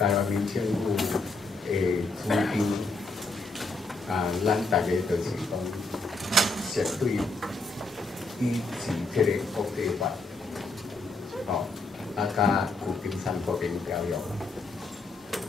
台湾民政府的主张啊，咱大家就是讲绝对依据这个国际法，哦，啊加旧金山和平条约，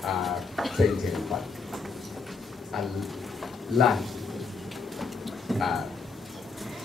啊宪政法，啊咱啊，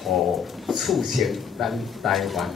互促成咱台湾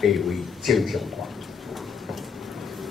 地位正常化。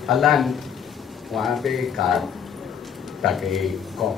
啊，咱我要甲大家讲，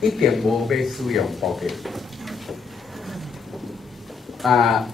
一定无要使用暴力，啊，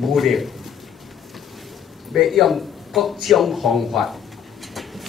武力，要用各种方法，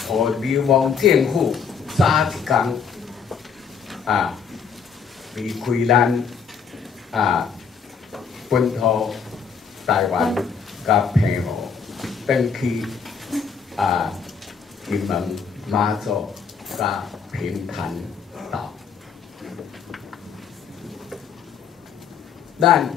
互流亡政府早一天啊离开咱啊本土台湾甲平和。登去啊，金门、马祖、甲平潭岛，咱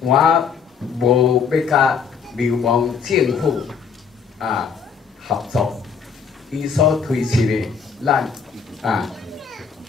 我无要甲流氓政府啊合作，伊所推出的咱啊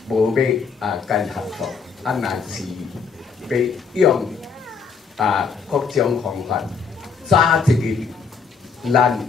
无要啊跟合作，啊若是要用啊各种方法，早一个。咱，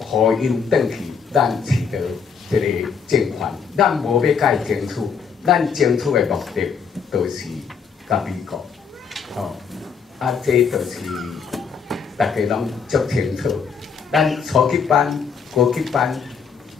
互因转去，咱取得即个政权，咱无要甲伊争取，咱争取的目的就是甲美国，吼，啊，这就是大家拢足清楚，咱初级班、高级班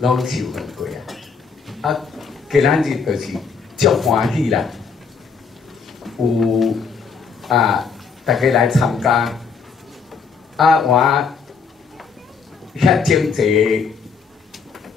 拢受训过啊，啊，今仔日就是足欢喜啦，有啊，大家来参加。啊，我遐经济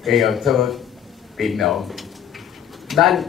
会要做平衡，咱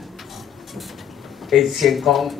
会先讲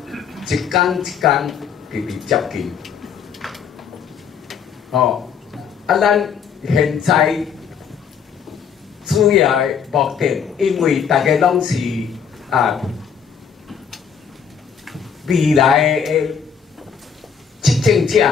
一工一工直直接近，哦，啊，咱现在主要的目的，因为大家拢是啊未来的执政者。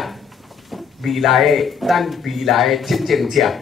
未来的咱未来的执政者，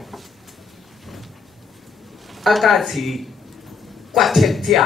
啊，甲是决策者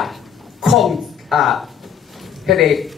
控啊，迄个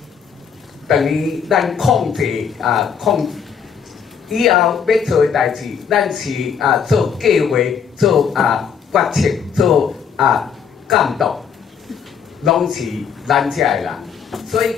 等于咱控制啊控以后要做诶代志，咱是啊做计划、做啊决策、做啊监督，拢是咱遮诶人，所以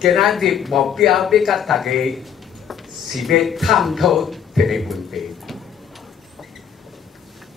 今仔日目标要甲大家。是要探讨一个问题。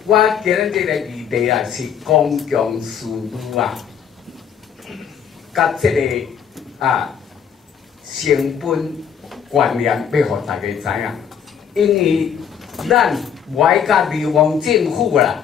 我今日这个议题啊，是公共事务啊，甲这个啊成本观念要互大家知影。因为咱外甲流亡政府啦，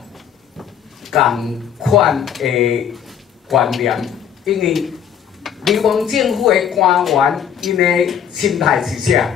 共款的观念，因为流亡政府的官员，因的心态是啥？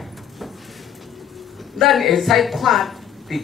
咱会使看，伫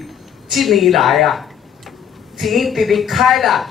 即年来啊，钱直直开啦，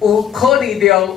有考虑到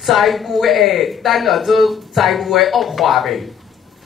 财务的，咱叫做财务的恶化未？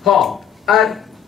吼，啊，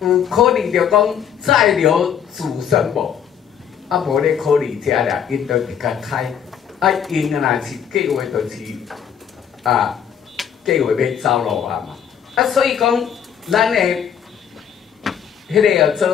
有考虑到讲再留子孙无？啊，无咧考虑遮俩，因都直较开，啊，因若是计划就是啊，计划要走路啊嘛，啊，所以讲咱的。迄个要做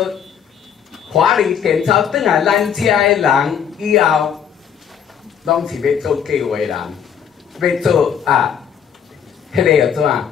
华丽电操，转来咱遮的人以后，拢是要做计划人，要做啊，迄个叫做啊，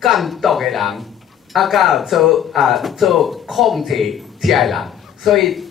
监督的人，啊，甲做啊做控制遮的人，所以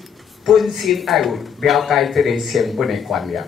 本身爱有了解这个成本的观念。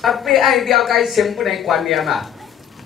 啊，要爱了解成本的观念啊，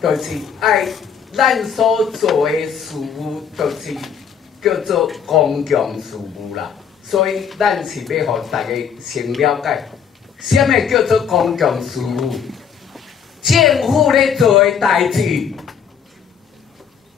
就是爱咱所做的事务，就是。叫做公共事务啦，所以咱是要互大家先了解，什么叫做公共事务？政府咧做诶代志，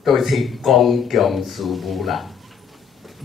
都是公共事务啦。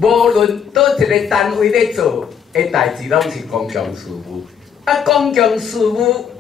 无论倒一个单位咧做诶代志，拢是公共事务。啊，公共事务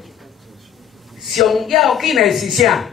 上要紧诶是啥？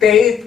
第一，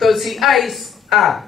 就是爱。啊！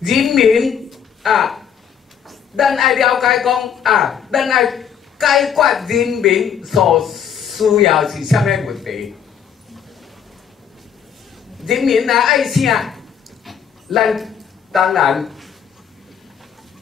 人民啊，咱爱了解讲啊，咱爱解决人民所需要是啥物问题？人民来爱啥？咱当然，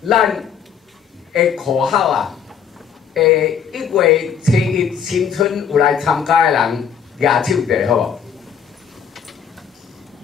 咱的口号啊，诶，一月初一新春有来参加的人举手者好。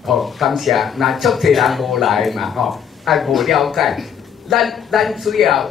哦，感谢。那足侪人无来嘛，吼，爱无了解。咱咱主要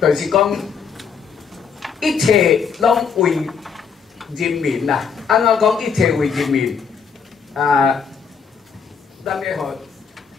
就是讲，一切拢为人民啦。安怎讲一切为人民？啊，咱要互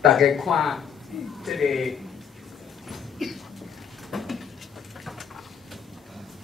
大家看这个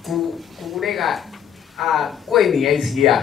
旧旧历啊，啊，过年的时啊，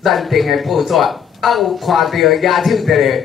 咱定的报纸。啊，有看到亚手的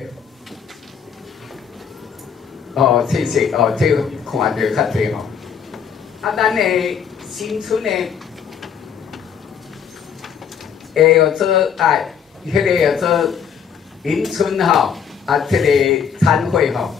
哦，谢谢哦，这看到较济吼。啊，咱的新春的，会要做啊，迄个要做迎春吼，啊，这个餐会吼，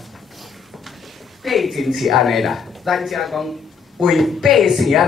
背景是安尼啦。咱遮讲为百姓安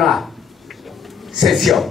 怎设想，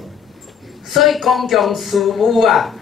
所以公共事务啊。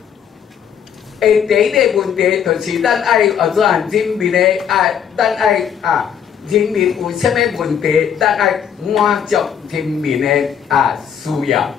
诶，第一个问题就是咱爱学做人民的爱，咱爱啊，人民有啥物问题，咱爱满足人民的啊需要。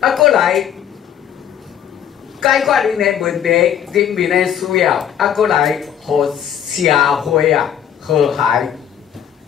啊，过来解决因的问题，人民的需要。啊，过来，互社会啊和谐，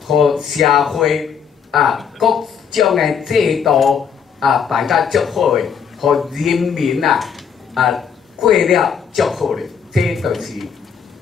互社会啊各种的制度啊办甲足好诶，互人民啊啊。过了足好咧，这就是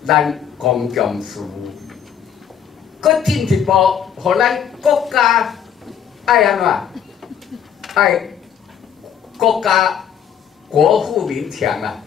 咱公共事务。搁进一步，互咱国家爱安怎？爱国家国富民强啊！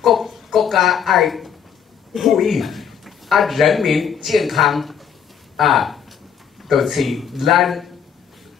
国国家爱富裕啊，人民健康啊，就是咱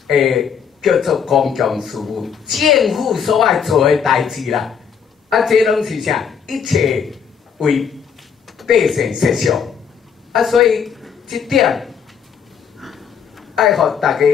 诶叫做公共事务，政府所爱做诶代志啦。啊，这拢是啥？一切为百姓设想。啊，所以这点爱互大家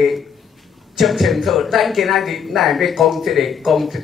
讲清楚。咱今仔日咱要讲这个讲这，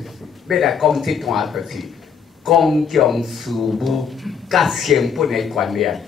要来讲这段，就是公共事务甲成本的观念，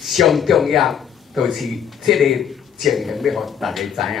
上重要就是这个情形要互大家知影。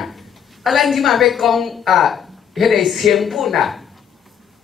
啊，咱即马要讲啊，迄个成本啊。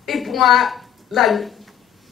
一般咱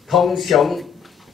通常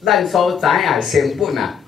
咱所知影成本啊，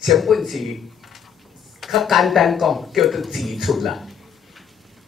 成本是较简单讲叫做支出啦，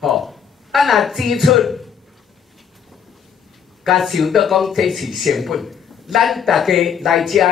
吼。啊，若支出，甲想到讲这是成本，咱大家来遮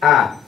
啊，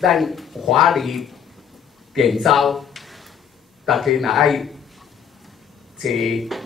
咱华丽点招，大家若爱。坐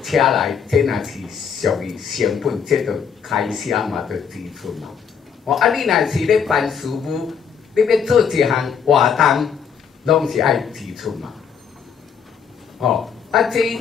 车来，这若是属于成本，这着开销嘛，着支出嘛。哦，啊，你若是咧办事务，你要做一项活动，拢是爱支出嘛。哦，啊，这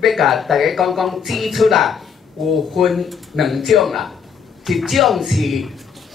要甲大家讲讲支出啦，有分两种啦，一种是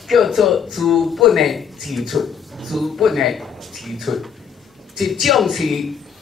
叫做资本的支出，资本的支出；一种是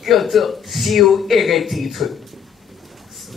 叫做收益的支出。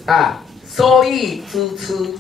啊，收益支出，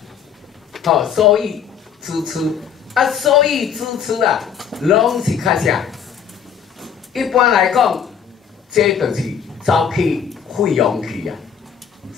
吼，收益支出，啊，收益支出啊，拢是较啥？一般来讲，这就是走去费用去啊。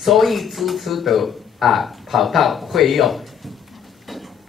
收益支出的啊，跑到费用，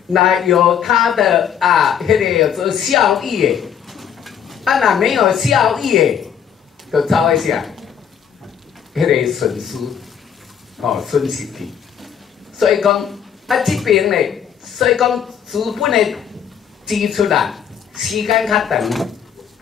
那有它的啊，迄个有做效益的，啊，那没有效益的，就走一下，迄个损失。哦，损失去，所以讲啊，这边咧，所以讲资本的支出啊，时间较长，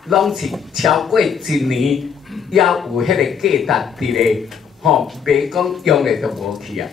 拢是超过一年，要有迄个价值伫咧，吼，别讲用咧就无去啊。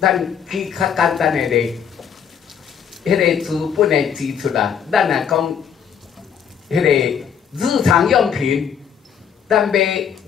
咱去较简单的咧，迄个资本的支出啊，咱来讲，迄个日常用品，咱买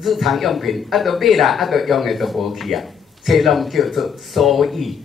日常用品，啊，都买啦，啊，都用咧就无去啊。这拢叫做收益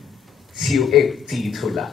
收益支出啦，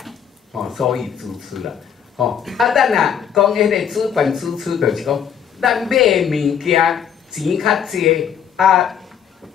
吼，收益支出啦，吼。啊，咱啊讲迄个资本支出，就是讲咱买物件钱较济，啊，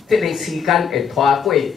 这个时间会拖过一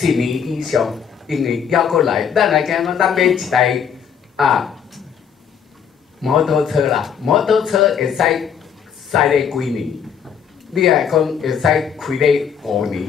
年以上，因为要过来，咱来讲讲，咱买一台啊摩托车啦，摩托车会使驶咧几年？你来讲会使开咧五年，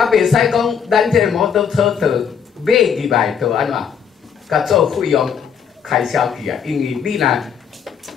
啊，袂使讲咱这个摩托车就买入来就安怎，甲做费用开销去啊？因为你若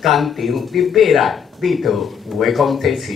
工厂你买来，你就有诶讲这是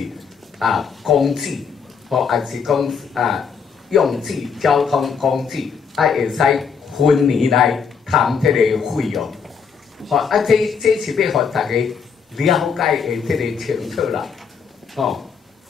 啊工具，或还是讲啊用具、交通工具，啊会使分年来谈这个费用，好啊，这这是要互大家了解诶这个清楚啦。吼，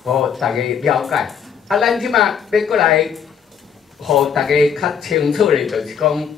互大家了解。啊，咱即马要过来，互大家较清楚的，就是讲，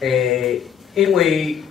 诶，因为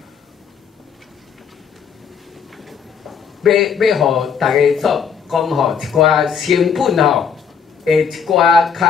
要要互大家做讲吼，一寡成本吼，诶，一寡较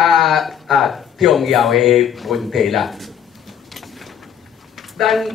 啊重要的问题啦。咱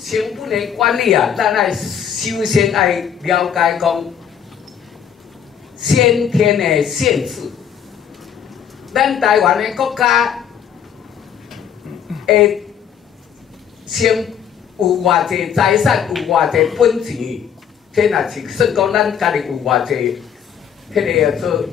成本的管理啊，咱爱。首先爱了解讲先天的限制，咱台湾的国家会先有偌济财产，有偌济本钱，这若是算讲咱家己有偌济，迄个做，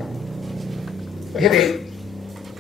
迄个。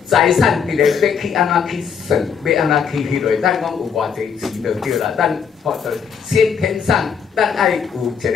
财产伫咧要去安怎去算，要安怎去迄落，咱讲有偌济钱就对啦。咱或者先天上，咱爱有一个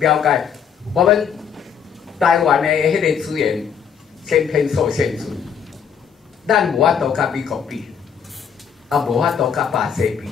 了解。我们台湾的迄个资源先天受限制，咱无法度甲美国比，啊无法度甲巴西比。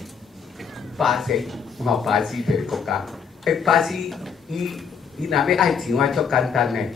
巴西吼，巴西这个国家，诶，巴西伊伊若要爱钱，我足简单诶。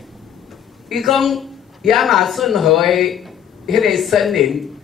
伊讲亚马逊河诶。迄个森林，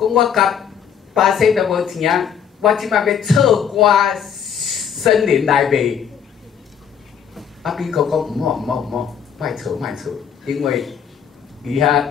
讲我甲巴西都无钱，我即摆要错瓜森林来卖。啊，美国讲毋好毋好毋好，卖错卖错，因为伊遐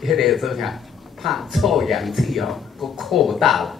迄个做啥，怕臭氧气哦，佫扩大了，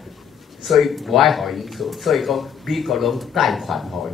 所以无爱互因做，所以讲美国拢贷款互伊。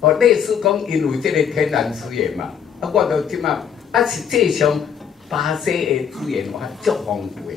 哦，类似讲因为即个天然资源嘛，啊，我都即摆啊实际上。巴西的资源哇足丰富的，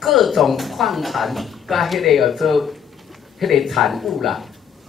各种矿产甲迄个叫做迄个产物啦，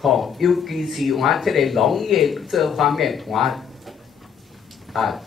吼，尤其是我即个农业这方面，我啊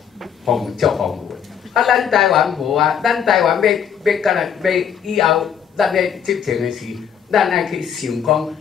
丰足丰富。啊，咱台湾无啊，咱台湾要要干来要以后咱要执政的是，咱爱去想讲，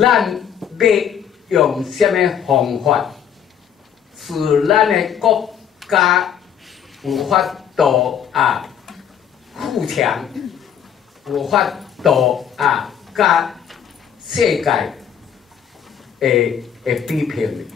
咱要用什么方法，使咱的国家有法。度啊，富强，有法度啊，甲世界会会比拼。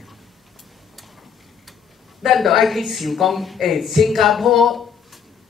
咱着爱去想讲，诶，新加坡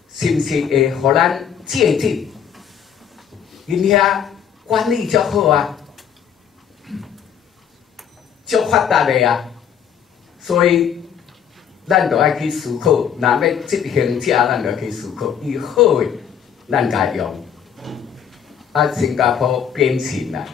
是毋是会互咱借鉴？因遐管理足好啊，足发达诶啊，所以。咱着爱去思考，若要执行者，咱着去思考，伊好诶，咱家用。啊，新加坡变钱啦，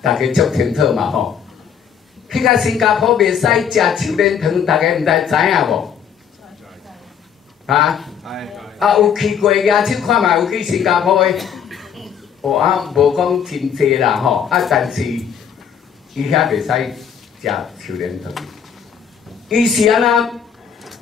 大家足清楚嘛吼。去到新加坡袂使食秋莲汤，大家毋知知影无？啊？啊，有去过亚洲看嘛？有去新加坡的？哦啊，无讲真济啦吼。啊，但是伊遐袂使食秋莲汤，伊是安怎？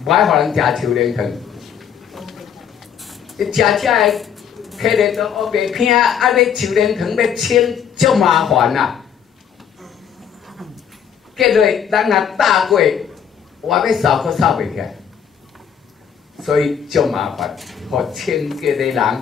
无爱互人食秋莲汤，食食诶，体力都乌白拼，啊！你秋莲汤要清，足麻烦啦。结果咱若大过，我要扫阁扫袂起，所以足麻烦。互清洁的人，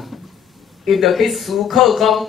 伊着去思考讲，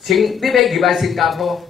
请你要入来新加坡，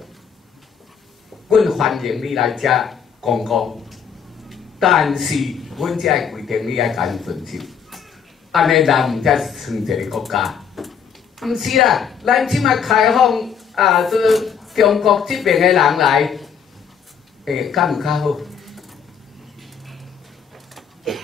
阮欢迎你来遮观光。但是，阮遮个规定你爱甲因遵守，安尼人毋才算一个国家。毋是啦，咱即摆开放啊，这中国这边个人来，会敢毋较好？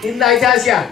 因来遮啥？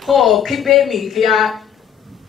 好去买物件，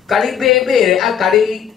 甲你买买咧，啊，甲你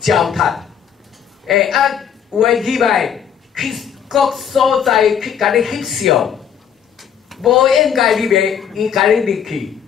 交谈，诶啊，有诶去来去各所在去甲你翕相，无应该入诶，伊甲你入去，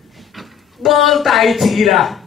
无代志啦。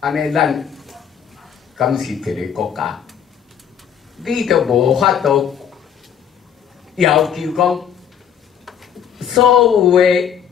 安尼咱敢是一个国家，你都无法度要求讲所有诶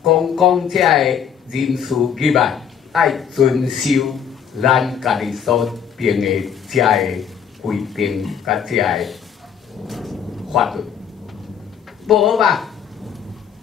公共遮诶人士入来，爱遵守咱家己所定诶遮诶规定，甲遮诶法律，无吧？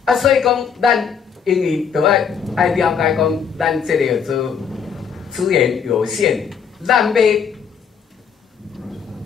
啊，所以讲咱因为都爱爱了解讲，咱即个做。资源有限，咱要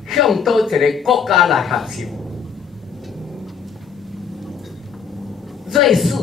向倒一个国家来学习？瑞士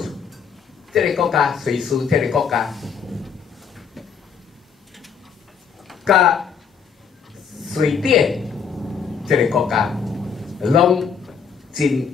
这个国家，瑞士这个国家，甲瑞典这个国家，拢真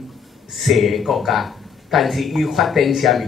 小国家，但是伊发展啥物？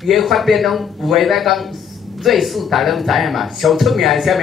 伊发展拢有诶来讲。瑞士大家拢知影嘛？上出名的啥物？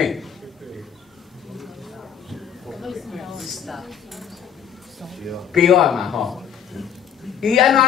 表啊嘛吼！伊安怎？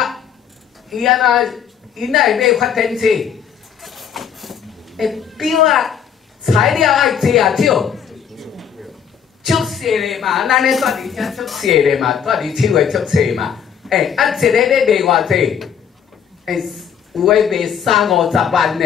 伊安怎？伊哪会要发展车？诶，表啊，材料爱济啊少，足细的嘛，咱咧住伫遮足细的嘛，住伫手诶足细嘛。诶，啊一个咧卖偌济？诶，有诶卖三五十万呢。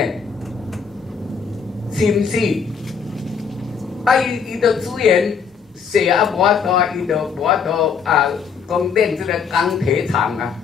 是毋是？啊，伊伊着资源细啊，无法度，伊着无法度啊，讲练即个钢铁厂啊，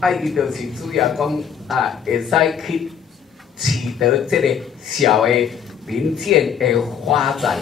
啊，伊着是主要讲啊，会使去取得即个小的零件的发展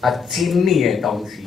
啊，精密的东西。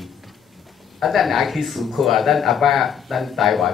啊，咱来去思考啊，咱后摆咱台湾，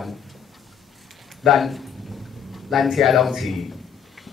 咱咱遮拢是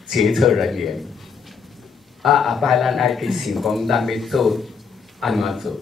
决策人员。啊！后摆咱爱去想讲，咱要做安怎做？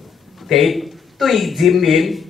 第一，对人民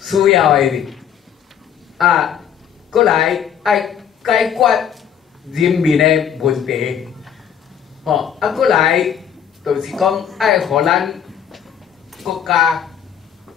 需要的啊，过来爱解决人民的问题，吼啊，过来就是讲爱互咱国家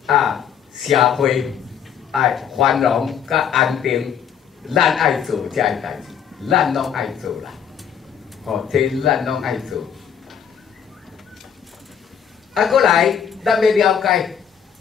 啊社会爱繁荣甲安定，咱爱做遮个代志，咱拢爱做啦。哦，这咱拢爱做。啊，过来，咱要了解，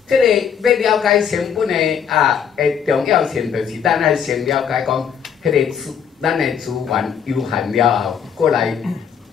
这个要了解成本的啊，诶，重要性就是咱爱先了解讲，迄个资，咱的资源有限了后，过来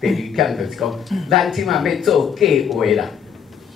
第二点就是讲，咱即马要做计划啦。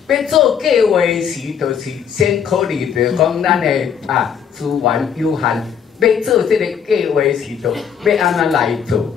要做计划时，就是先考虑着讲，咱的啊资源有限，要做这个计划时，就要安怎来做。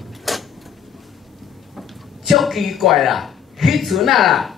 足奇怪啦！迄阵啊，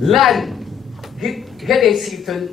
咱迄迄个时阵，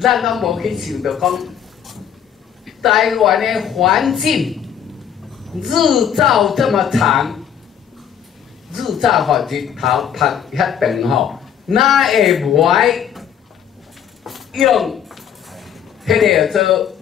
咱拢无去想到讲，台湾的环境日照这么长，日照吼日头晒遐长吼，哪会无爱用迄个做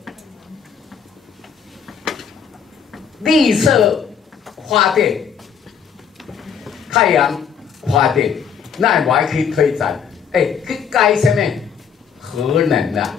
绿色发电？太阳发电，那我还可以推展，哎，去改什么核能啊，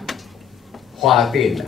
发电啊，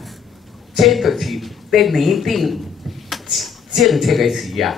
这就是在拟定政策的时啊，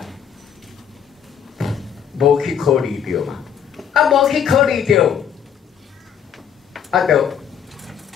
无去考虑到嘛，啊，无去考虑到，啊，就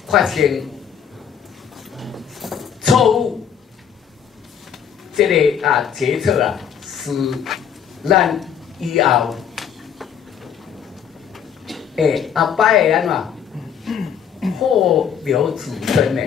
发生错误，这个啊决策啊是让。以后，诶，阿伯会安怎？祸留子孙呢？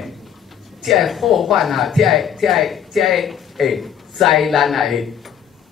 这祸患啊，这这这诶灾难啊，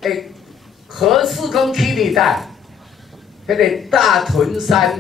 诶，何时讲起你带？迄个大屯山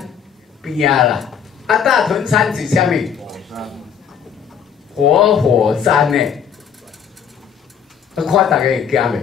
边啦，啊，大屯山是啥物？火山。活火山呢？啊，看大家会惊未？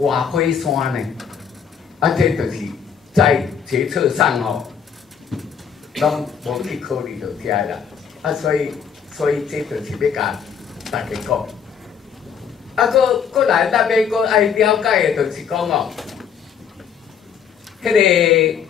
瓦灰山呢？啊，这就是在决策上哦，拢无去考虑到遮啦。啊，所以所以这就是要甲大家讲。啊，搁搁来，咱要搁爱了解的，就是讲哦，迄个，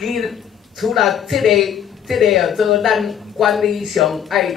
其除了即个，即个要做咱管理上爱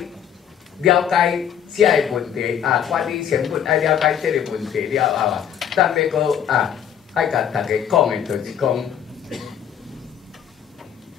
了解这个问题啊，管理成本爱了解这个问题了后啊，咱要搁啊，爱甲大家讲的，就是讲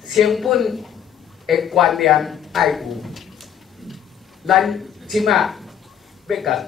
成本的观念爱有，咱即马要甲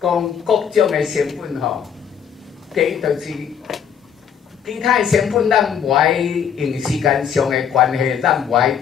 讲各种的成本吼，第一就是。其他的成本，咱无爱用时间上的关系，咱无爱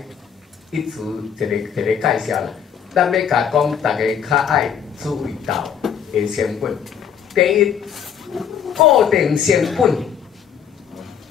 一直一个一个介绍啦。咱要甲讲，大家较爱注意到的成本。第一，固定成本，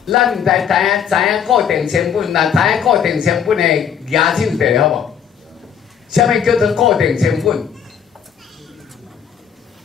咱毋知知影知影固定成本，若知影固定成本的牙手地好无？啥物叫做固定成本？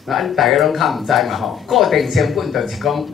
咱大家拢较毋知嘛吼，固定成本就是讲。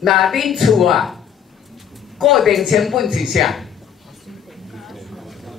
那恁厝啊，固定成本是啥？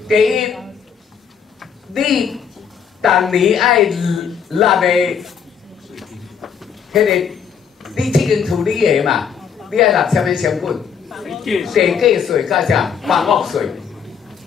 第一，你逐年爱纳个，迄个，你即间厝你的嘛，你爱纳什么成本？地价税加啥？房屋税，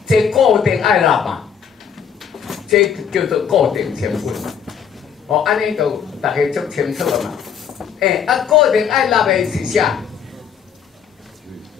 这固定爱纳嘛？这叫做固定成本。哦，安尼就大家足清楚了嘛。诶，啊，固定爱纳的是啥？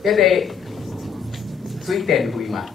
迄个水电费嘛，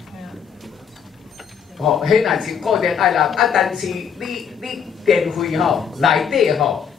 吼，迄若是固定爱纳，啊，但是你你电费吼内底吼，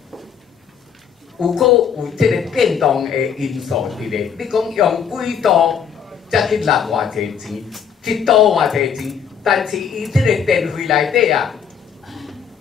有个有即个变动的因素伫咧。你讲用几度才去纳偌济钱，一度偌济钱，但是伊即个电费内底啊，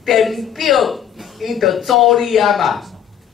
电表伊着租你啊嘛。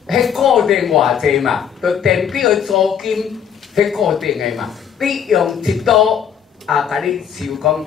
迄固定偌济嘛，着电表的租金，迄固定的嘛。你用一度啊，甲你收讲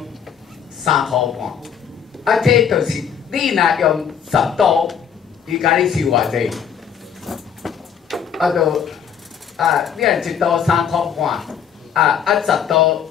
三箍半，啊，这就是你若用十度，伊甲你收偌济，啊，就啊，你若一度三箍半，啊啊，十度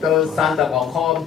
都三十五箍，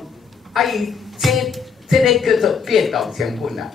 啊，伊这这个叫做变动成本啦，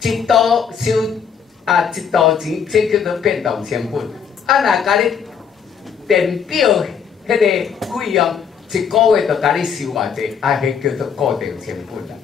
一度收。啊，一度钱，这叫做变动成本。啊，若甲你电表迄个费用，一个月就甲你收偌济，啊，迄叫做固定成本啦。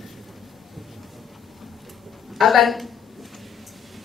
啊，咱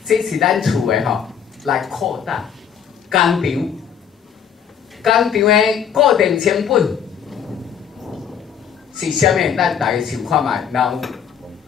这是咱厝的吼，来扩大工厂，工厂的固定成本是虾米？咱大家想看卖，然后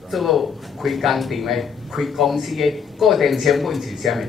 做开工厂的。开公司的固定成本是啥物？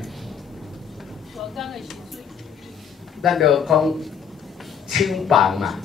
咱就讲厂房嘛，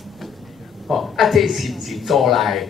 吼，啊，这是毋是租来？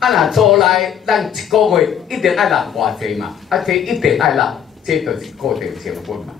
啊，若租来，咱一个月一定爱纳偌济嘛？啊，这一定爱纳，这就是固定成本嘛，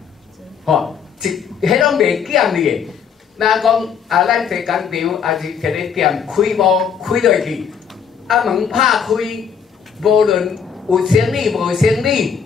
吼，一迄拢袂减哩。若讲啊，咱这工厂啊是一个店开无开落去，啊门拍开，无论。有生意无生意，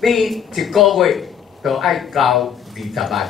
你一个月都爱交二十万，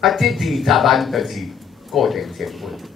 啊，这二十万就是固定成本。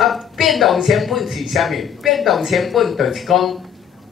啊，变动成本是啥物？变动成本就是讲，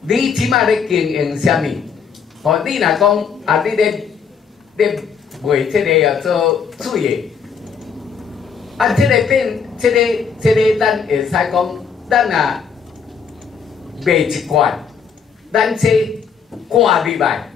你即马咧经营啥物？哦，你若讲啊，你咧咧卖即个要做水的，啊，即个变，即个即个咱会使讲，咱啊卖一罐。咱这挂入来，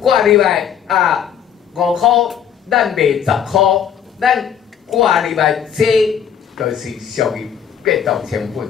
挂入来啊，五箍，咱卖十箍，咱挂入来这就是属于变动成本，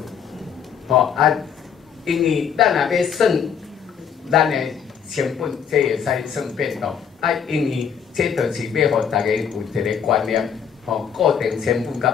吼啊，因为咱若要算咱的成本，这会使算变动，啊，因为这就是要互大家有一个观念，吼，固定成本甲，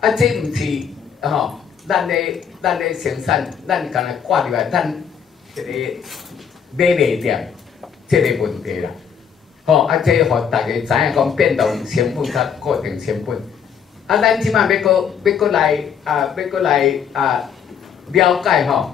啊，这毋是吼。咱的，咱的生产，咱干来挂入来，咱一个买卖点，即个问题啦。吼，啊，即互大家知影讲变动成本甲固定成本。啊，咱即摆要搁要搁来啊，要搁来啊了解吼。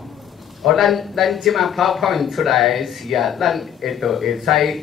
哦，咱咱即摆跑跑完出来时啊，咱会着会使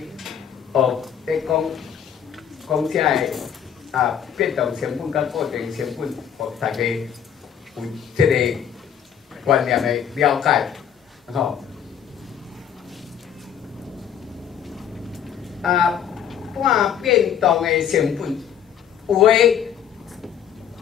哦，咧讲讲遮个啊变动成本甲固定成本，互大家。有即个观念的了解，吼，啊，半变动的成本，有诶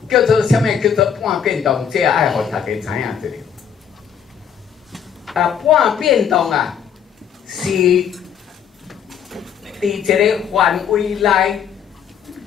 叫做什么叫做半变动？这爱互大家知影一下。啊，半变动啊，是伫一个范围内，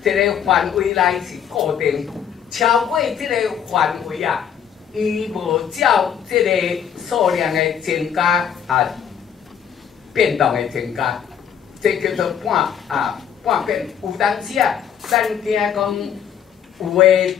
一个范围内是固定，超过这个范围啊，伊无照这个数量的增加啊，变动的增加，这叫做半啊半变。有当时啊，咱惊讲有诶，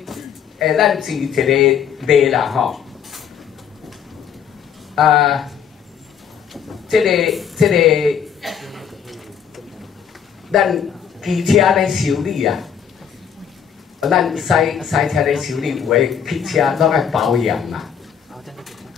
诶，咱是一个例啦吼。啊，这个这个，咱汽车咧修理啊，咱赛赛车咧修理，有诶汽车拢爱保养嘛。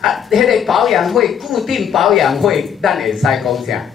啊，迄个保养费固定保养费，咱会使讲啥？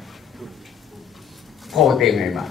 固定诶嘛。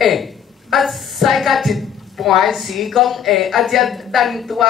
诶，啊，赛甲一半时讲，诶，啊，只咱拄啊。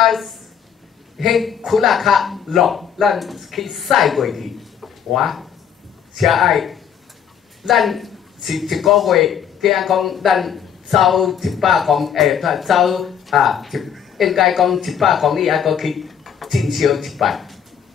迄窟窿卡落，咱去驶过去，哇！车爱，咱是一个月，惊讲咱走一百公，诶，走啊，一应该讲一百公里，还阁去进修一摆，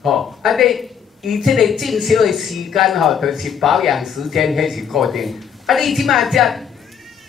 吼！啊，你伊即个进修的时间吼，就是保养时间，迄是固定。啊，你即马只，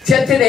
只即个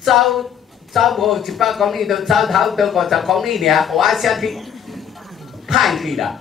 走走无一百公里，就走头多五十公里尔，我下去。歹去啦，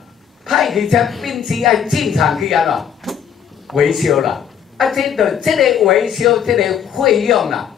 歹去才必须要进厂去安怎维修啦。啊，这个这个维修这个费用啦，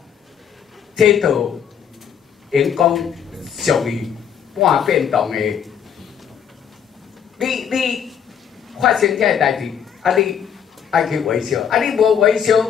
这都员工属于半变动的。你你发生这个代志，啊，你爱去维修，啊，你无维修，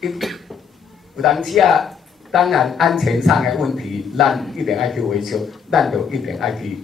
有当时啊，当然安全上的问题，咱一定爱去维修，咱就一定爱去。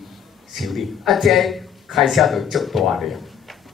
修理，啊，这开销就足大了，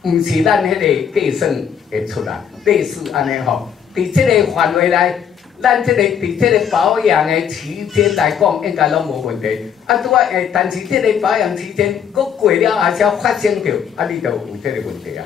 毋是咱迄个计算会出来，类似安尼吼。伫即个范围内，咱即个伫即个保养的期间来讲，应该拢无问题。啊，拄啊诶，但是即个保养期间，佫过了还是要发生着，啊，你就有即个问题啊。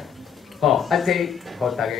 吼，啊，这互大家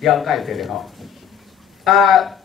了解一下吼。啊，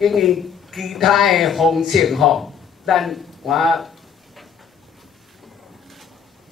因为其他的方式吼，咱我。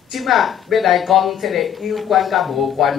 即马要来讲，即个有关甲无关，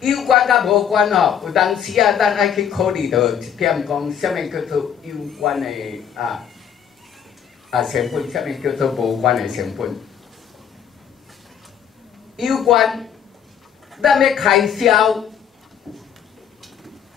有关甲无关吼，有当时啊，咱爱去考虑到一点，讲啥物叫做有关的啊啊成分，啥物叫做无关的成分。有关，咱要开销，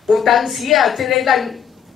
有当时啊，即个咱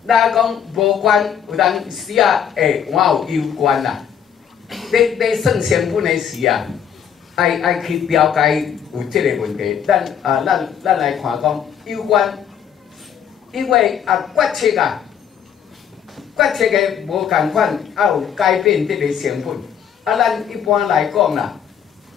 咱讲无关，有当时啊，诶，我有有关啦。咧咧算成本的时啊，爱爱去了解有即个问题。咱啊，咱咱来看讲有关，因为啊决策啊，决策的无共款，啊有改变即个成本。啊，咱一般来讲啦，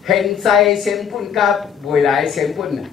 现在的成本甲未来的成本，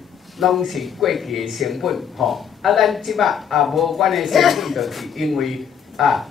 拢是过去的成本吼。啊，咱即摆啊无关的成本，就是因为啊。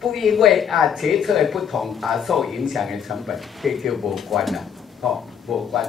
不因为啊决策的不同而受影响的成本，这就无关啦，吼，无关。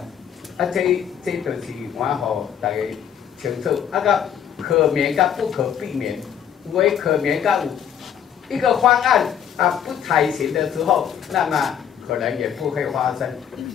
啊，这这就是我互大家清楚。啊个可免甲不可避免，有诶可免甲有一个方案啊不采行的时候，那么可能也不会发生，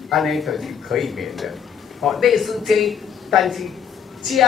安尼就是可以免的。吼，类似这，但是这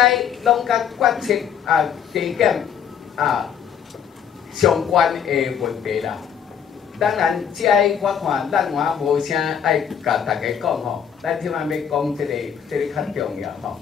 拢甲决策啊地点啊。相关的问题啦，当然，即个我看咱我无啥爱甲大家讲吼，咱即摆要讲即个，即个较重要吼。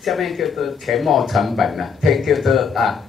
下面叫做沉没成本啦，这叫做啊，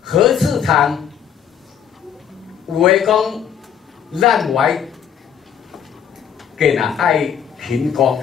核市场有诶讲，咱外计若爱停工，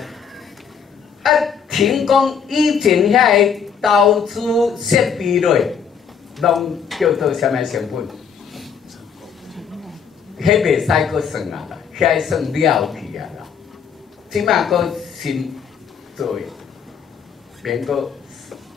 啊停工以前遐个投资设备类。拢叫做什么成本？迄袂使搁算啊啦，遐算了去啊啦。即摆搁新做，免搁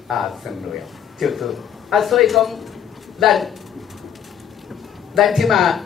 啊算落啊，叫做啊。所以讲，咱咱即摆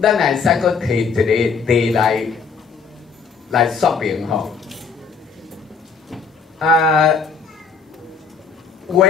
咱来使搁提一个例来来说明吼。啊，话，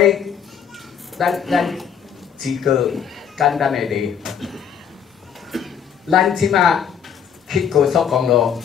咱咱一个简单的例，咱即马去高速公路，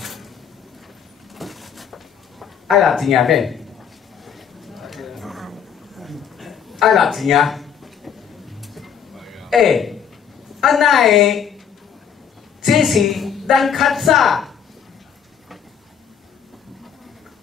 爱拿钱啊免？爱拿钱啊？哎，啊那会？这是咱较早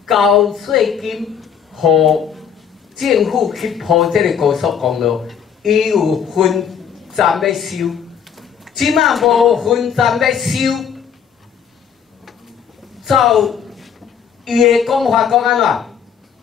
交税金，互政府去铺这个高速公路，伊有分站要收，即马无分站要收，照伊的讲法讲安怎？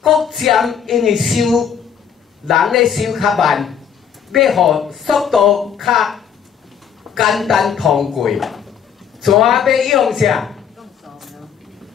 各站因为收人咧收较慢，要互速度较简单通过。怎要用啥？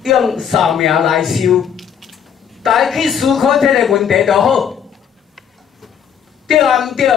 用扫描来收，大家去思考这个问题就好，对啊毋对？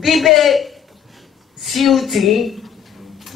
你要收钱，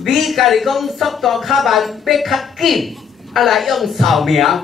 你家己讲速度较慢，要较紧，啊来用扫描，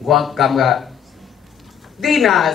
我感觉你若要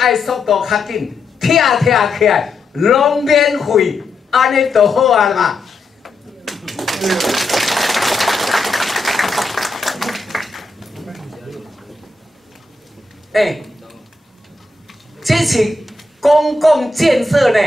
爱速度较紧，跳跳起来。拢免费，安尼就好啊嘛。哎，这是公共建设呢，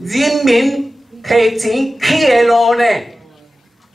人民提钱去的路呢，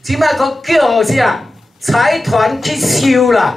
即摆佫叫啥？财团去收啦，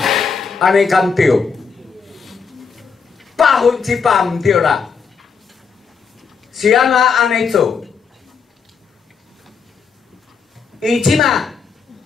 安尼敢对？百分之百毋对啦。是安怎安尼做？伊即嘛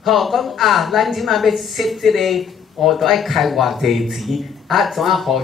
吼讲啊，咱即马要设即个，我都爱开偌济钱，啊怎啊互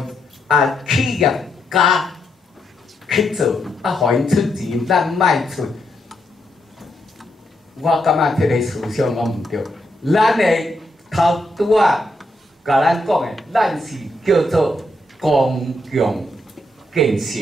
啊企业家去做，啊互因出钱，咱卖出。我感觉这个思想我毋对。咱的头拄啊，甲咱讲的，咱是叫做公共建设。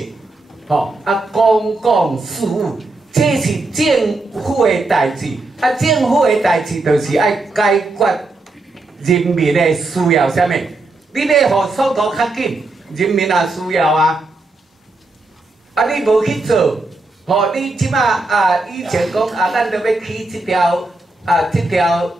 吼啊！公共事务，这是政府的代志。啊，政府的代志就是爱解决人民的需要。啥物？你咧互速度较紧，人民也需要啊。啊，你无去做，吼！你即马啊，以前讲啊，咱都要起即条啊，即条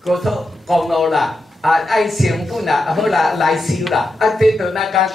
高速公路啦，啊，爱成本啦，啊好啦，来收啦。啊，这着那个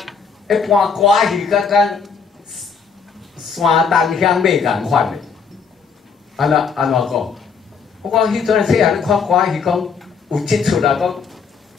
一般歌戏甲讲。山东乡袂共款的，安怎安怎讲？我讲迄阵细汉咧看歌是讲有即出啊，讲，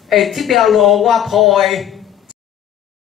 诶，即条路我铺的，